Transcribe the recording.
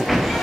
Дякую.